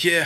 Yeah.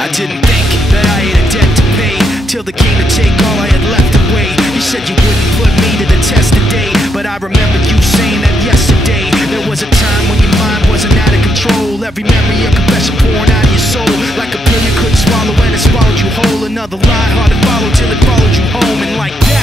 I didn't think that I had a debt to pay till the came to take all I had left away. You said you wouldn't put me to the test today, but I remember you saying that yesterday. There was a time when your mind wasn't out of control. Every memory a confession pouring out of your soul, like a pill you couldn't swallow and it swallowed you whole. Another lie hard to follow till it followed you home, and like that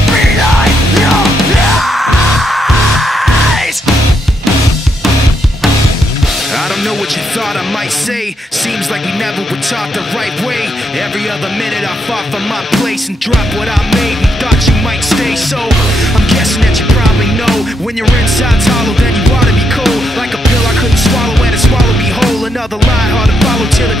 thought I might say. Seems like we never were taught the right way. Every other minute I fought for my place and dropped what I made and thought you might stay. So I'm guessing that you probably know when your inside's hollow, then you ought to be cold. Like a pill I couldn't swallow and it swallowed me whole. Another lie hard to follow till it